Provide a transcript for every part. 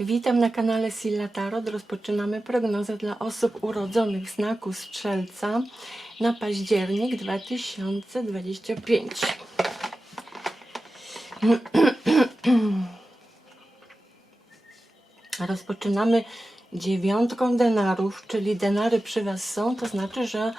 Witam na kanale Silla Tarot. Rozpoczynamy prognozę dla osób urodzonych w znaku Strzelca na październik 2025. Rozpoczynamy dziewiątką denarów, czyli denary przy Was są, to znaczy, że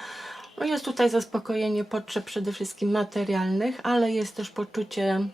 jest tutaj zaspokojenie potrzeb przede wszystkim materialnych, ale jest też poczucie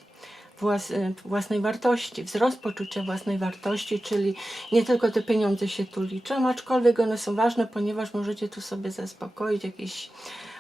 włas, y, własnej wartości, wzrost poczucia własnej wartości, czyli nie tylko te pieniądze się tu liczą, aczkolwiek one są ważne, ponieważ możecie tu sobie zaspokoić jakieś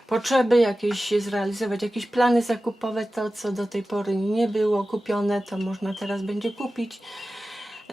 potrzeby, jakieś zrealizować jakieś plany zakupowe, to co do tej pory nie było kupione, to można teraz będzie kupić.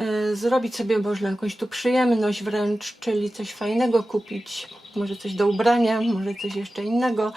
Y, Zrobić sobie można jakąś tu przyjemność wręcz, czyli coś fajnego kupić, może coś do ubrania, może coś jeszcze innego.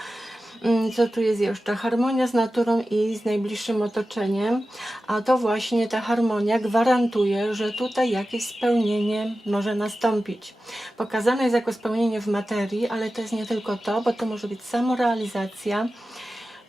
Mm, Co tu jest jeszcze? Harmonia z naturą i z najbliższym otoczeniem, a to właśnie ta harmonia gwarantuje, że tutaj jakieś spełnienie może nastąpić. Pokazane jest jako spełnienie w materii, ale to jest nie tylko to, bo to może być samorealizacja,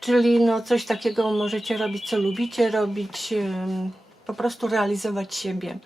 czyli no coś takiego możecie robić, co lubicie robić, po prostu realizować siebie.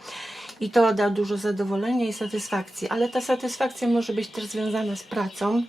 I to da dużo zadowolenia i satysfakcji, ale ta satysfakcja może być też związana z pracą,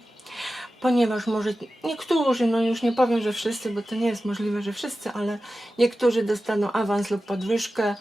ponieważ może niektórzy, no już nie powiem, że wszyscy, bo to nie jest możliwe, że wszyscy, ale niektórzy dostaną awans lub podwyżkę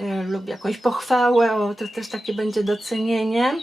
e, lub jakąś pochwałę, o, to też takie będzie docenienie.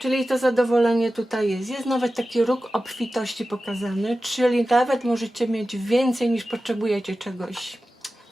Czyli to zadowolenie tutaj jest. Jest nawet taki róg obfitości pokazany, czyli nawet możecie mieć więcej niż potrzebujecie czegoś.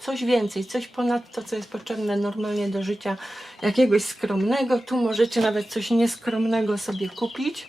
Coś więcej, coś ponad to, co jest potrzebne normalnie do życia jakiegoś skromnego. Tu możecie nawet coś nieskromnego sobie kupić.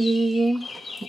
I,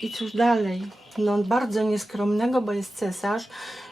I cóż dalej? No bardzo nieskromnego, bo jest cesarz,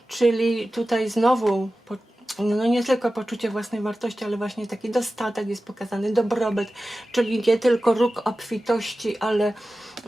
czyli tutaj znowu po, no nie tylko poczucie własnej wartości, ale właśnie taki dostatek jest pokazany, dobrobyt, czyli nie tylko róg obfitości, ale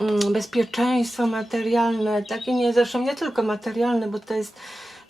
mm, bezpieczeństwo materialne, takie nie, zresztą nie tylko materialne, bo to jest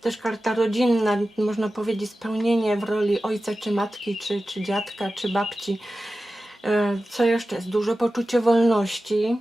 też karta rodzinna, można powiedzieć spełnienie w roli ojca, czy matki, czy, czy dziadka, czy babci. E, Co jeszcze jest? Dużo poczucie wolności,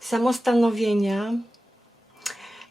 samostanowienia.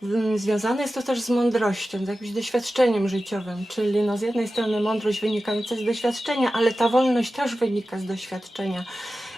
Mm, Związane jest to też z mądrością, z jakimś doświadczeniem życiowym, czyli no z jednej strony mądrość wynikająca z doświadczenia, ale ta wolność też wynika z doświadczenia,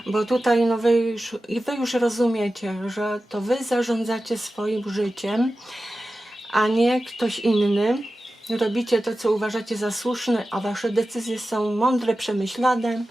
bo tutaj no wy, już, wy już rozumiecie, że to wy zarządzacie swoim życiem, a nie ktoś inny. Robicie to, co uważacie za słuszne, a wasze decyzje są mądre, przemyślane.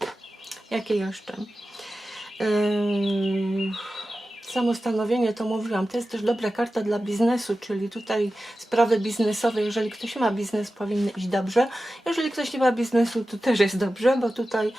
Jakie jeszcze? Yy, samostanowienie, to mówiłam, to jest też dobra karta dla biznesu, czyli tutaj sprawy biznesowe, jeżeli ktoś ma biznes, powinny iść dobrze. Jeżeli ktoś nie ma biznesu, to też jest dobrze, bo tutaj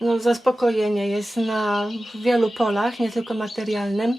no, zaspokojenie jest na wielu polach, nie tylko materialnym.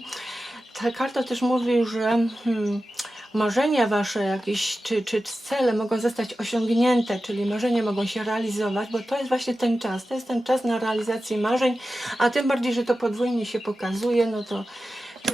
Ta karta też mówi, że hmm, marzenia wasze jakieś, czy, czy cele mogą zostać osiągnięte, czyli marzenia mogą się realizować, bo to jest właśnie ten czas. To jest ten czas na realizację marzeń, a tym bardziej, że to podwójnie się pokazuje, no to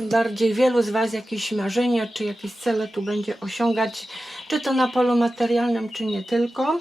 bardziej wielu z Was jakieś marzenia, czy jakieś cele tu będzie osiągać, czy to na polu materialnym, czy nie tylko.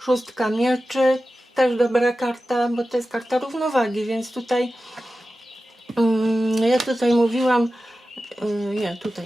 Szóstka mieczy, też dobra karta, bo to jest karta równowagi, więc tutaj mm, ja tutaj mówiłam, y, nie, tutaj.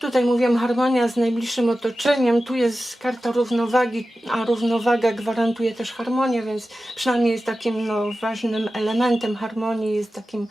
Tutaj mówiłam harmonia z najbliższym otoczeniem. Tu jest karta równowagi, a równowaga gwarantuje też harmonię, więc przynajmniej jest takim no, ważnym elementem harmonii, jest takim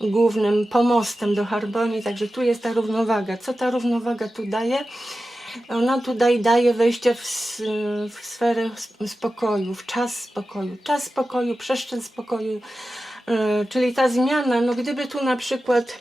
głównym pomostem do harmonii, także tu jest ta równowaga. Co ta równowaga tu daje? Ona tutaj daje wejście w, w sferę spokoju, w czas spokoju. Czas spokoju, przestrzeń spokoju. Yy, Czyli ta zmiana, no gdyby tu na przykład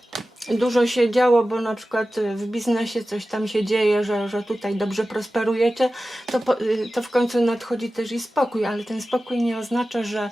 dużo się działo, bo na przykład y, w biznesie coś tam się dzieje, że, że tutaj dobrze prosperujecie, to, y, to w końcu nadchodzi też i spokój, ale ten spokój nie oznacza, że,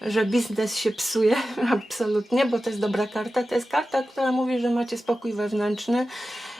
że biznes się psuje, absolutnie, bo to jest dobra karta. To jest karta, która mówi, że macie spokój wewnętrzny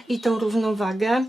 i tą równowagę.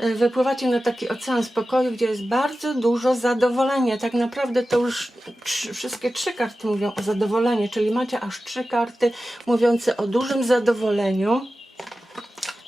Y, Wypływacie na taki ocean spokoju, gdzie jest bardzo dużo zadowolenia. Tak naprawdę to już trzy, wszystkie trzy karty mówią o zadowoleniu, czyli macie aż trzy karty mówiące o dużym zadowoleniu,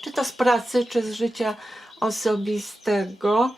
czy to z pracy, czy z życia osobistego.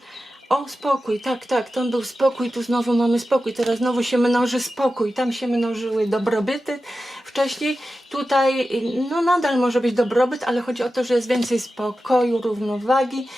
O, spokój, tak, tak, tam był spokój, tu znowu mamy spokój, teraz znowu się mnoży spokój, tam się mnożyły dobrobyty wcześniej, tutaj no nadal może być dobrobyt, ale chodzi o to, że jest więcej spokoju, równowagi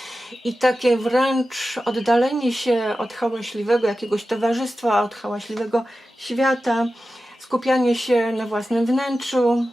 i takie wręcz oddalenie się od hałaśliwego jakiegoś towarzystwa, od hałaśliwego świata, skupianie się na własnym wnętrzu,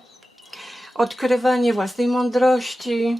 odkrywanie własnej mądrości,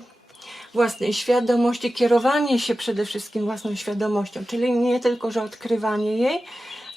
własnej świadomości, kierowanie się przede wszystkim własną świadomością, czyli nie tylko, że odkrywanie jej,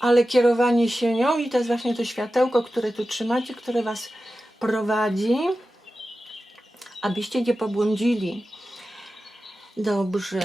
ale kierowanie się nią i to jest właśnie to światełko, które tu trzymacie, które Was prowadzi, abyście nie pobłądzili. Dobrze.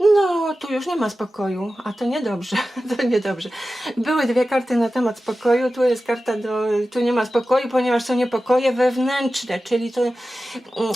No, tu już nie ma spokoju, a to niedobrze, to niedobrze. Były dwie karty na temat spokoju, tu jest karta do, tu nie ma spokoju, ponieważ są niepokoje wewnętrzne, czyli to, mm,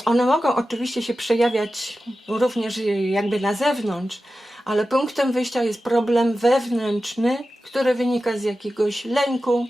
one mogą oczywiście się przejawiać również jakby na zewnątrz, ale punktem wyjścia jest problem wewnętrzny, który wynika z jakiegoś lęku,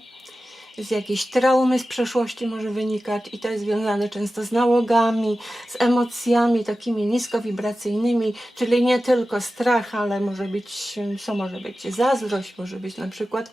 z jakiejś traumy z przeszłości może wynikać i to jest związane często z nałogami, z emocjami takimi niskowibracyjnymi, czyli nie tylko strach, ale może być, co może być? Zazdrość, może być na przykład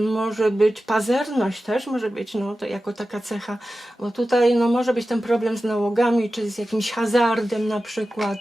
może być pazerność też, może być no, to jako taka cecha, bo tutaj no, może być ten problem z nałogami, czy z jakimś hazardem na przykład,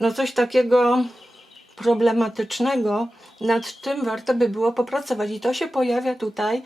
no coś takiego problematycznego, nad czym warto by było popracować. I to się pojawia tutaj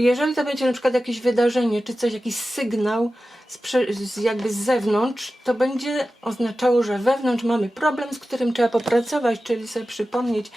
jeżeli to będzie na przykład jakieś wydarzenie, czy coś, jakiś sygnał z, z jakby z zewnątrz, to będzie oznaczało, że wewnątrz mamy problem, z którym trzeba popracować, czyli sobie przypomnieć,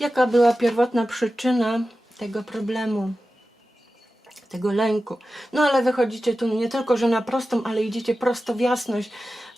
jaka była pierwotna przyczyna tego problemu, tego lęku. No ale wychodzicie tu nie tylko, że na prostą, ale idziecie prosto w jasność,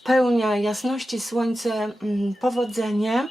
pełnia jasności, słońce, mm, powodzenie.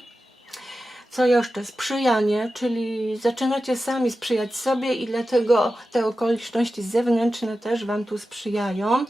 Co jeszcze? Sprzyjanie, czyli zaczynacie sami sprzyjać sobie i dlatego te okoliczności zewnętrzne też Wam tu sprzyjają.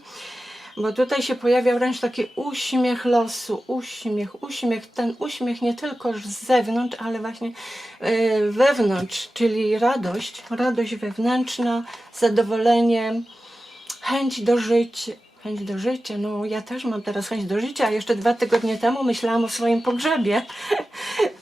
Bo tutaj się pojawia wręcz taki uśmiech losu, uśmiech, uśmiech, ten uśmiech nie tylko z zewnątrz, ale właśnie yy, wewnątrz, czyli radość, radość wewnętrzna, zadowolenie, chęć do życia, chęć do życia. No ja też mam teraz chęć do życia, jeszcze dwa tygodnie temu myślałam o swoim pogrzebie.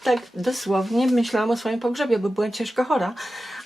Tak dosłownie myślałam o swoim pogrzebie, bo byłem ciężko chora.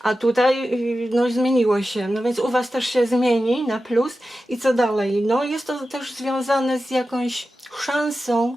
A tutaj no, zmieniło się. No więc u Was też się zmieni na plus. I co dalej? No jest to też związane z jakąś szansą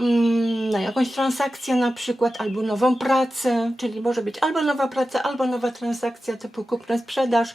mm, na jakąś transakcję na przykład, albo nową pracę, czyli może być albo nowa praca, albo nowa transakcja typu kupno sprzedaż,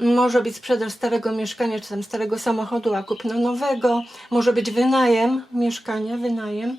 może być sprzedaż starego mieszkania, czy tam starego samochodu, a kupno nowego. Może być wynajem mieszkania, wynajem.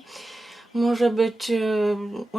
Może być e,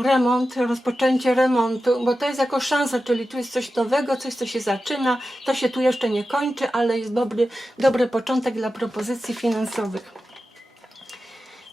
remont, rozpoczęcie remontu, bo to jest jako szansa, czyli tu jest coś nowego, coś, co się zaczyna. To się tu jeszcze nie kończy, ale jest dobry, dobry początek dla propozycji finansowych.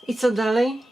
I co dalej?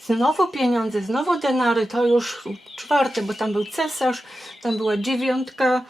Znowu pieniądze, znowu denary, to już czwarte, bo tam był cesarz, tam była dziewiątka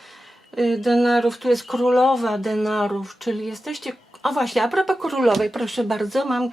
y, denarów, tu jest królowa denarów, czyli jesteście... O właśnie, a propos królowej, proszę bardzo, mam,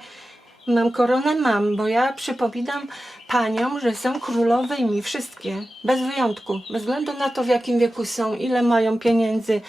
mam koronę, mam, bo ja przypominam paniom, że są królowymi, wszystkie, bez wyjątku, bez względu na to, w jakim wieku są, ile mają pieniędzy,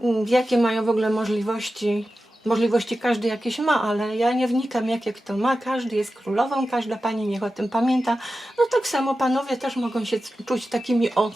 mm, jakie mają w ogóle możliwości, Możliwości każdy jakieś ma, ale ja nie wnikam, jakie kto ma. Każdy jest królową, każda pani niech o tym pamięta. No tak samo panowie też mogą się czuć takimi o,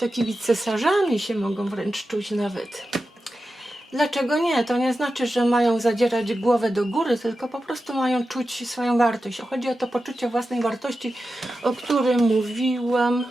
takimi cesarzami się mogą wręcz czuć nawet. Dlaczego nie? To nie znaczy, że mają zadzierać głowę do góry, tylko po prostu mają czuć swoją wartość. Chodzi o to poczucie własnej wartości, o którym mówiłam.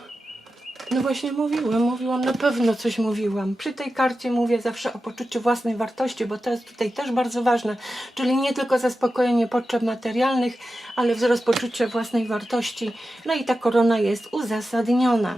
No właśnie mówiłam, mówiłam, na pewno coś mówiłam. Przy tej karcie mówię zawsze o poczuciu własnej wartości, bo to jest tutaj też bardzo ważne. Czyli nie tylko zaspokojenie potrzeb materialnych, ale wzrost poczucia własnej wartości. No i ta korona jest uzasadniona.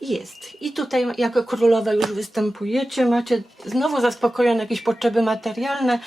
Jest. I tutaj jako królowa już występujecie, macie znowu zaspokojone jakieś potrzeby materialne.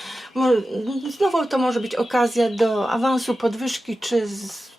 Znowu to może być okazja do awansu, podwyżki czy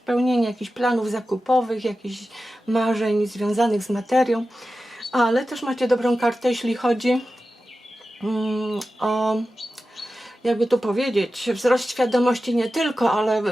spełnienia jakichś planów zakupowych, jakichś marzeń związanych z materią. Ale też macie dobrą kartę, jeśli chodzi mm, o jakby tu powiedzieć, wzrost świadomości nie tylko, ale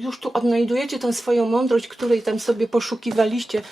już tu odnajdujecie tą swoją mądrość, której tam sobie poszukiwaliście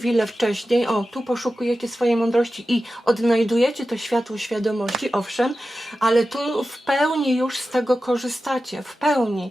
chwilę wcześniej. O, tu poszukujecie swojej mądrości i odnajdujecie to światło świadomości, owszem, ale tu w pełni już z tego korzystacie, w pełni.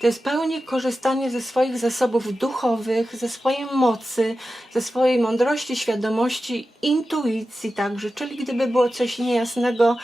To jest pełni korzystanie ze swoich zasobów duchowych, ze swojej mocy, ze swojej mądrości, świadomości, intuicji także. Czyli gdyby było coś niejasnego,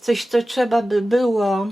coś, co trzeba by było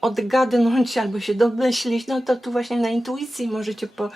odgadnąć albo się domyślić, no to tu właśnie na intuicji możecie po,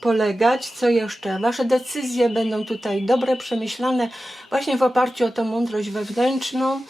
polegać. Co jeszcze? Wasze decyzje będą tutaj dobre, przemyślane właśnie w oparciu o tą mądrość wewnętrzną,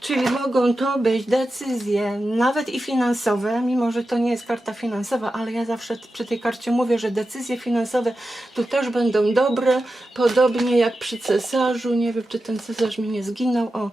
czyli mogą to być decyzje nawet i finansowe, mimo że to nie jest karta finansowa, ale ja zawsze przy tej karcie mówię, że decyzje finansowe tu też będą dobre, podobnie jak przy cesarzu. Nie wiem, czy ten cesarz mi nie zginął. O,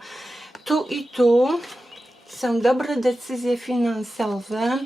tu i tu są dobre decyzje finansowe.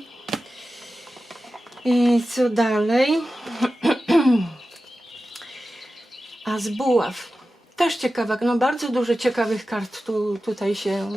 I co dalej? A z buław. Też ciekawa, no bardzo dużo ciekawych kart tu, tutaj się.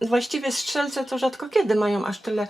Właściwie strzelce to rzadko kiedy mają aż tyle.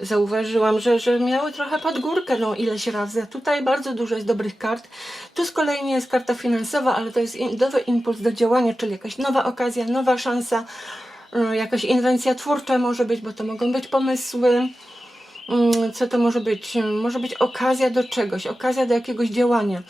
Zauważyłam, że, że miały trochę pod górkę no ileś razy. Tutaj bardzo dużo jest dobrych kart. Tu z kolei nie jest karta finansowa, ale to jest nowy impuls do działania, czyli jakaś nowa okazja, nowa szansa, y, jakaś inwencja twórcza może być, bo to mogą być pomysły. Mm, co to może być? Może być okazja do czegoś, okazja do jakiegoś działania.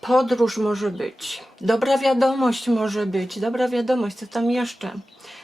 Podróż może być, dobra wiadomość może być, dobra wiadomość, co tam jeszcze?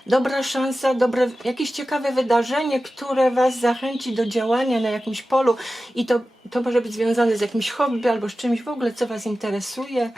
Dobra szansa, dobre, jakieś ciekawe wydarzenie, które Was zachęci do działania na jakimś polu i to, to może być związane z jakimś hobby albo z czymś w ogóle, co Was interesuje.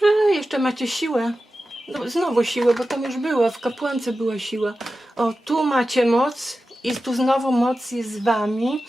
Że jeszcze macie siłę. No, znowu siłę, bo tam już była, w kapłance była siła. O, tu macie moc i tu znowu moc jest z wami,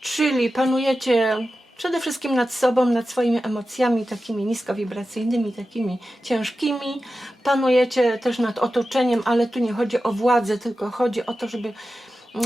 czyli panujecie przede wszystkim nad sobą, nad swoimi emocjami takimi niskowibracyjnymi, takimi ciężkimi. Panujecie też nad otoczeniem, ale tu nie chodzi o władzę, tylko chodzi o to, żeby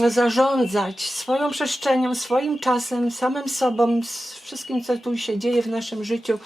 zarządzać swoją przestrzenią, swoim czasem, samym sobą, wszystkim, co tu się dzieje w naszym życiu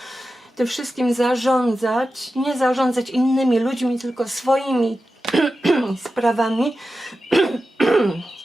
tym wszystkim zarządzać, nie zarządzać innymi ludźmi, tylko swoimi sprawami.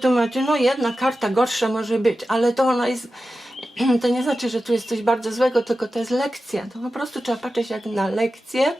Tu macie? No jedna karta gorsza może być, ale to ona jest, to nie znaczy, że tu jest coś bardzo złego, tylko to jest lekcja. To po prostu trzeba patrzeć jak na lekcję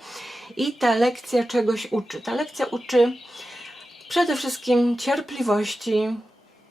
i ta lekcja czegoś uczy. Ta lekcja uczy przede wszystkim cierpliwości,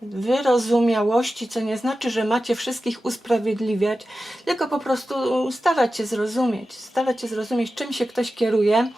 wyrozumiałości, co nie znaczy, że macie wszystkich usprawiedliwiać, tylko po prostu starać się zrozumieć, starać się zrozumieć, czym się ktoś kieruje,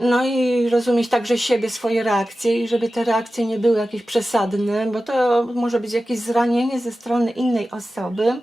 no i rozumieć także siebie, swoje reakcje i żeby te reakcje nie były jakieś przesadne, bo to może być jakieś zranienie ze strony innej osoby.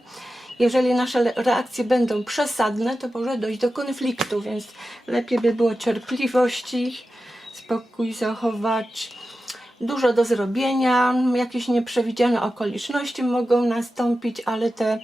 Jeżeli nasze reakcje będą przesadne, to może dojść do konfliktu, więc lepiej by było cierpliwości, spokój zachować. Dużo do zrobienia, jakieś nieprzewidziane okoliczności mogą nastąpić, ale te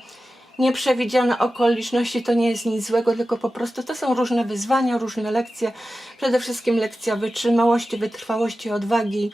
nieprzewidziane okoliczności to nie jest nic złego, tylko po prostu to są różne wyzwania, różne lekcje. Przede wszystkim lekcja wytrzymałości, wytrwałości, odwagi.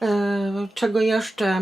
Yy, czego jeszcze?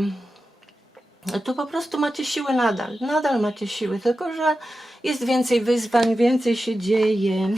Tu po prostu macie siłę nadal. Nadal macie siły, tylko że jest więcej wyzwań, więcej się dzieje.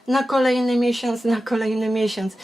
na kolejny miesiąc, na kolejny miesiąc.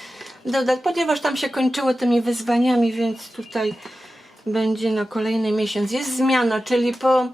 Dodać, ponieważ tam się kończyło tymi wyzwaniami, więc tutaj będzie na kolejny miesiąc. Jest zmiana, czyli po,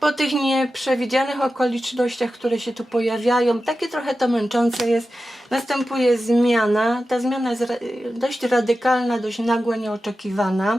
po tych nieprzewidzianych okolicznościach, które się tu pojawiają, takie trochę to męczące jest, następuje zmiana. Ta zmiana jest dość radykalna, dość nagła, nieoczekiwana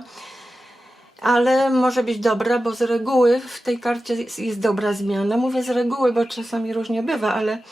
ale może być dobra, bo z reguły w tej karcie jest, jest dobra zmiana. Mówię z reguły, bo czasami różnie bywa, ale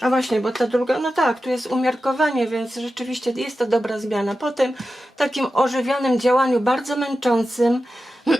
a właśnie, bo ta druga, no tak, tu jest umiarkowanie, więc rzeczywiście jest to dobra zmiana. Po tym takim ożywionym działaniu, bardzo męczącym,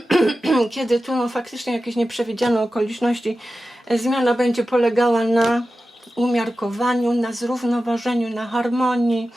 kiedy tu no, faktycznie jakieś nieprzewidziane okoliczności, e, zmiana będzie polegała na umiarkowaniu, na zrównoważeniu, na harmonii.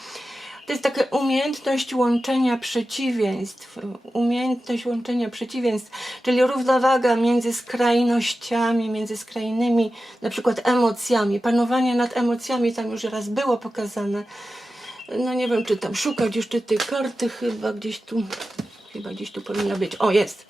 To jest taka umiejętność łączenia przeciwieństw, umiejętność łączenia przeciwieństw, czyli równowaga między skrajnościami, między skrajnymi, na przykład emocjami. Panowanie nad emocjami tam już raz było pokazane. No nie wiem, czy tam szukać jeszcze tej karty, chyba gdzieś tu, chyba gdzieś tu powinna być. O, jest.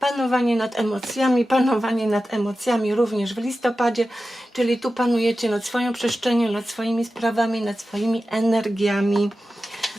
Panowanie nad emocjami, panowanie nad emocjami również w listopadzie, czyli tu panujecie nad swoją przestrzenią, nad swoimi sprawami, nad swoimi energiami.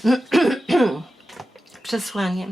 Przesłanie.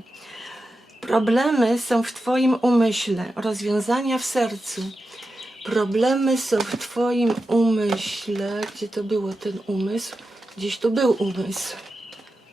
Problemy są w Twoim umyśle, rozwiązania w sercu. Problemy są w Twoim umyśle. Gdzie to było ten umysł? Gdzieś tu był umysł.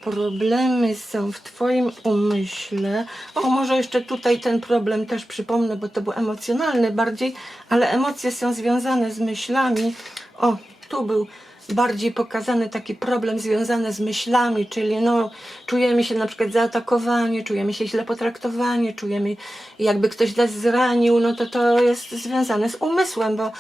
Problemy są w Twoim umyśle. O, może jeszcze tutaj ten problem też przypomnę, bo to był emocjonalny bardziej, ale emocje są związane z myślami. O, tu był bardziej pokazany taki problem związany z myślami, czyli no, czujemy się na przykład zaatakowani, czujemy się źle potraktowani, czujemy jakby ktoś nas zranił, no to to jest związane z umysłem, bo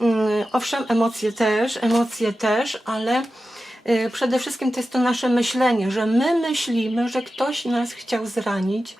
mm, owszem, emocje też, emocje też, ale y, przede wszystkim to jest to nasze myślenie, że my myślimy, że ktoś nas chciał zranić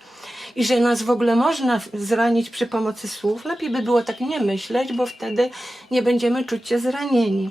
i że nas w ogóle można zranić przy pomocy słów. Lepiej by było tak nie myśleć, bo wtedy nie będziemy czuć się zranieni.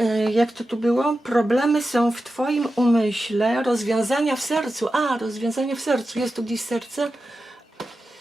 Y, Jak to tu było? Problemy są w Twoim umyśle, rozwiązania w sercu. A, rozwiązanie w sercu. Jest tu gdzieś serce?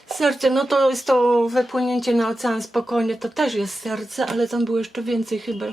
Serce, no to jest to wypłynięcie na ocean spokojnie, to też jest serce, ale tam było jeszcze więcej chyba.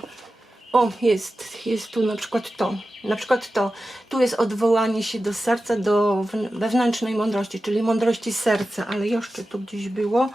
O, jest, jest tu na przykład to, na przykład to. Tu jest odwołanie się do serca, do wn- wewnętrznej mądrości, czyli mądrości serca, ale jeszcze tu gdzieś było,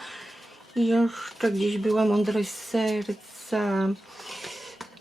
jeszcze gdzieś była mądrość serca.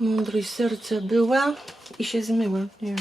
Mądrość serca była i się zmyła. Nie.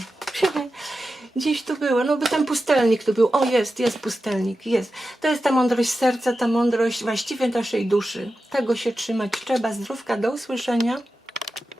Gdzieś tu było, no by ten pustelnik tu był. O, jest, jest pustelnik, jest. To jest ta mądrość serca, ta mądrość właściwie naszej duszy. Tego się trzymać trzeba. Zdrówka, do usłyszenia.